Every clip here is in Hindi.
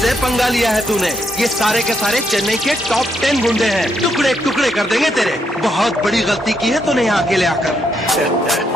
किससे पंगा लिया है तूने। ये सारे के सारे चेन्नई के टॉप टेन गुंडे हैं। टुकड़े टुकड़े कर देंगे तेरे। बहुत बड़ी गलती की है तूने यहाँ अकेले आकर।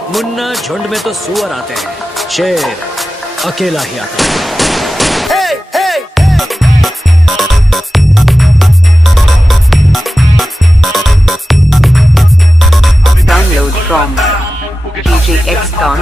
मुन्ना झुंड में तो सुअर आते हैं। शेर अकेला ही आता है। From djxghana.in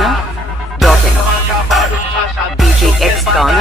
djxghana.in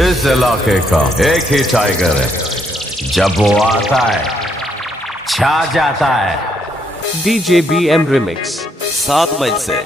इस इलाके का एक ही टाइगर है। जब वो आता है छा जाता है। डीजे बी एम रिमिक्स सात मई से।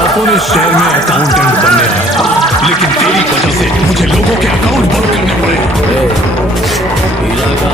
अपने शहर में अकाउंटेंट मुझे लोगों के अकाउंट बंद करने पड़े इलाका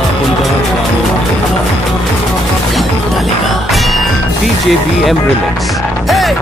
BM Remix.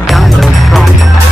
Download from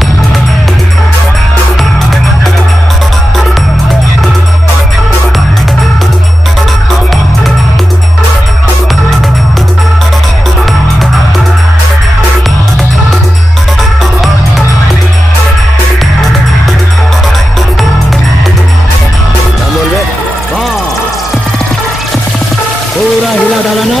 पूरा हिला डाला ना।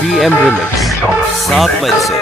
बी एम रिमिक्स सात बजे से।